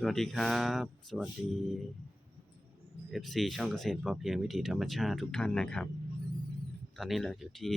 สวัสดีครับ สวัสดี FC ช่องเกษตรพอเพียงวิถีธรรมชาติทุกท่านนะครับ ตอนนี้เราอยู่ที่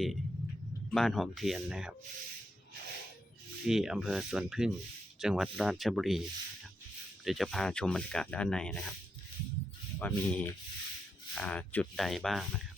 บ้านหอมเทียนนะครับ ที่อำเภอสวนพึ่งจังหวัดราชบุรีเดี๋ยวจะพาชมบรรยากาศด้านในนะครับ ว่ามีจุดใดบ้างนะครับ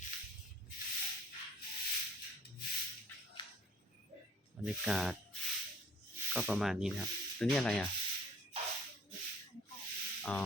บรรยากาศก็ประมาณนี้นะครับ ตัวนี้อะไรอะ อ๋อ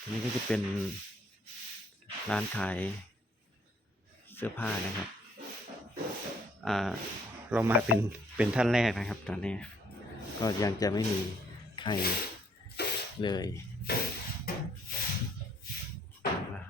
ทีนี้ก็จะเป็นร้านขายเสื้อผ้านะครับ อ่า เรามาเป็น เป็นท่านแรกนะครับ ตอนนี้ ก็ยังจะไม่มีใครเลยว้า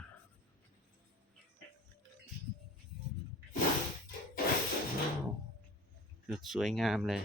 วสวยงามเลย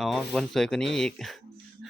อ๋อ วันสวยกว่านี้อีก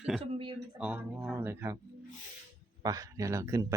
จุดชมวิวในสะอ๋อพานนี่ค่ะเลยครับไปะเดี๋ยวเราขึ้นไป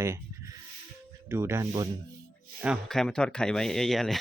ดูด้านบนอ้าวใครมาทอดไข่ไว้เยอะแยะเลย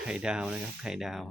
ไข่ดาวนะครับ ไข่ดาว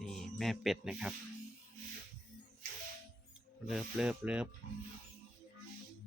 นี่แม่เป็ดนะครับ เลิฟเลิฟเลิฟ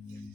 เขาบ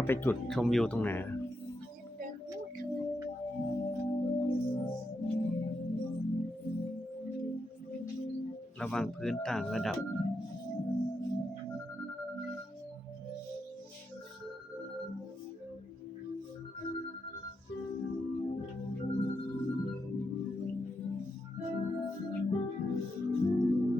ว่าไปจุดชมวิวตรงไหนระวังพื้นต่างระดับ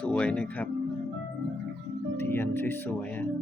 สวยๆนะครับ เทียนสวยๆ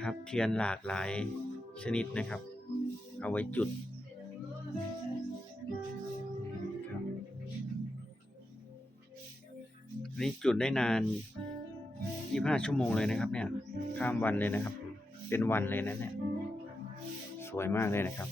อะครับ เทียนหลากหลายชนิดนะครับ เอาไว้จุดครับอันนี่จุดได้นาน 25 ชั่วโมงเลยนะครับ เนี่ย ข้ามวันเลยนะครับ เป็นวันเลยนะเนี่ย สวยมากเลยนะครับ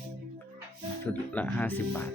จุดละ 50 บาท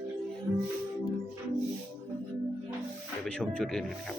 เดี๋ยวไปชมจุดอื่นกันครับ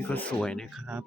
นี่ก็สวยนะครับ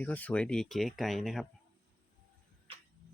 นี้ก็สวยดีเก๋ไก่นะครับ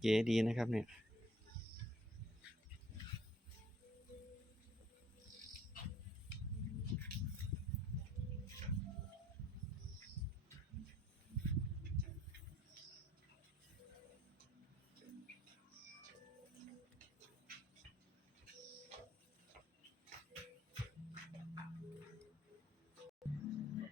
เก๋ดีนะครับเนี่ย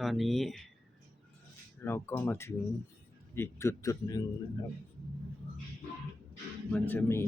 ตอนนี้เราก็มาถึงอีกจุดจุดหนึ่งนะครับ มันจะมี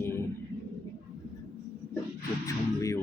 จุดชมวิว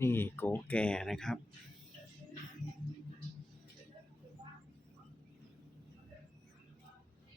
นี่โกแก่นะครับ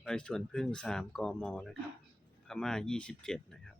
ไปสวนพึ่งสามกมนะครับ พม่ายี่สิบเจ็ดนะครับ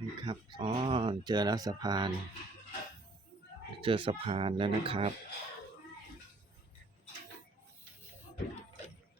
นี่ครับ อ๋อ เจอแล้วสะพาน เจอสะพานแล้วนะครับ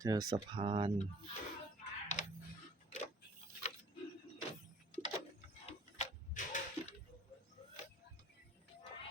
เจอสะพาน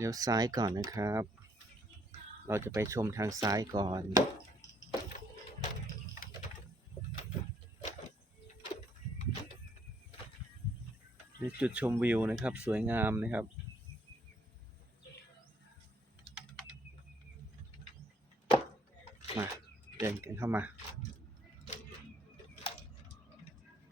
เลี้ยวซ้ายก่อนนะครับ เราจะไปชมทางซ้ายก่อนนี่จุดชมวิวนะครับ สวยงามนะครับ มาเดินกันเข้ามา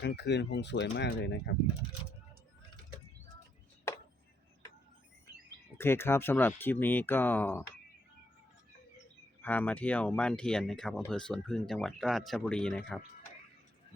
กลางคืนคงสวยมากเลยนะครับ โอเคครับสำหรับคลิปนี้ก็ พามาเที่ยวบ้านเทียนนะครับอำเภอสวนพึ่งจังหวัดราชบุรีนะครับ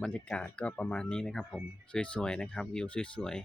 บรรยากาศก็ประมาณนี้นะครับ ผมสวยๆนะครับวิวสวย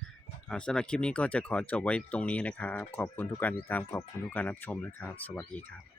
ๆสำหรับคลิปนี้ก็จะขอจบไว้ตรงนี้นะครับ ขอบคุณทุกการติดตามขอบคุณทุกการรับชมนะครับ สวัสดีครับ